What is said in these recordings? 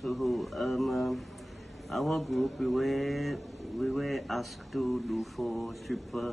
So um, uh, our group we were we were asked to do for stripper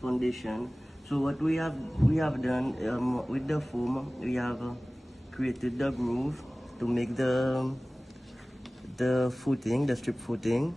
foundation. So what we have we have done um, with the foam we have uh, created the groove to make the the footing the strip footing,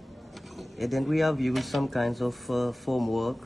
and then we have used some kinds of uh, formwork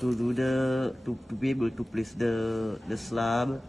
to do the to, to be able to place the the slab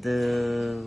the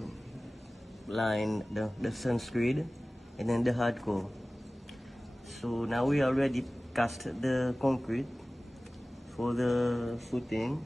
line, the, the sunscreen, and then the hardcore. So now we already cast the concrete for the footing.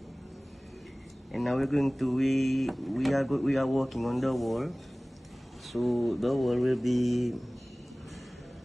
And now we're going to, we, we, are, go, we are working on the wall. So the wall will be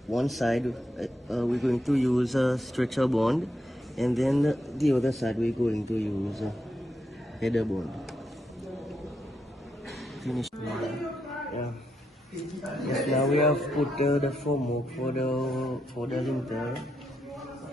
one side, uh, uh, we're going to use a stretcher bond. And then the other side, we're going to use a header bond. Finish. Yeah. Yes, now we have put uh, the formwork for the for the lintel.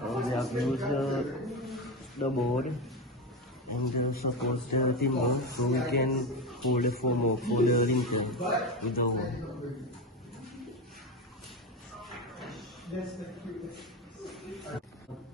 Uh, we have used the, the board and uh, support the timber so we can hold the formwork for the lintel with the wall.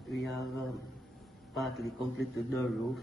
We have uh, partly completed the roof.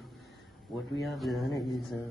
What we have done is uh,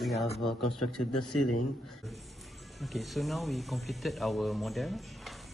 we have uh, constructed the ceiling Okay, so now we completed our model.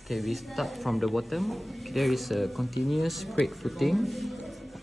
Okay, we start from the bottom. There is a continuous strip footing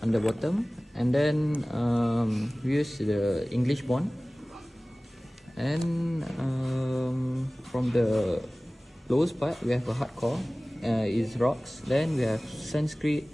on the bottom, and then um, we use the English bond. And um, from the lowest part, we have a hardcore, uh, is rocks. Then we have sunscreen,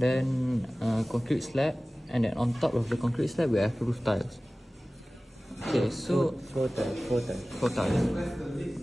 then uh, concrete slab, and then on top of the concrete slab, we have roof tiles. Okay, so four times, four times. four tiles.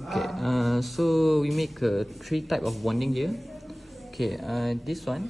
Okay, uh, so we make uh, three type of bonding here. Okay, uh, this one,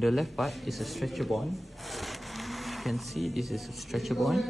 the left part is a stretcher bond. You can see this is a stretcher bond.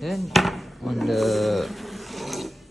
Then on the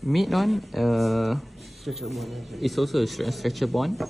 mid one, uh, Stretcher bond. it's also a stre- stretcher bond.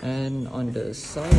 And on the side,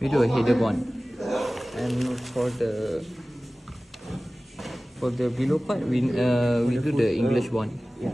we do a header bond. And for the for the below part, we uh, we do the English bond. Yeah.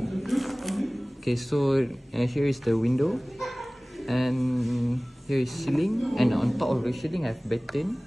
Okay, so uh, here is the window, and here is ceiling, and on top of the ceiling I have batten,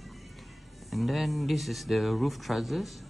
and then this is the roof trusses.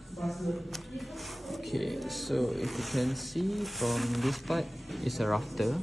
Okay, so if you can see from this part is a rafter,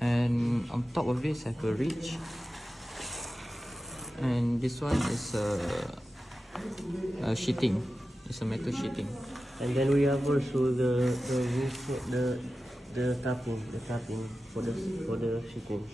and on top of this I have a ridge, and this one is a, a sheeting. It's a metal sheeting. And then we have also the the roof, the the tapping, the tapping for the for the sheeting.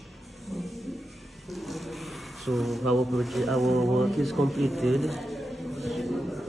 So our project, our work is completed,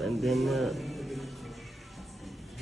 and then. Uh,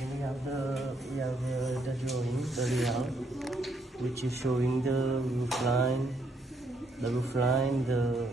then we have the we have uh, the drawing, the layout, which is showing the roof line, the roof line, the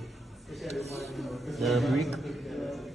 the brick,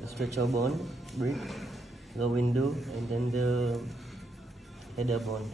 the stretcher bond brick, the window, and then the header bond.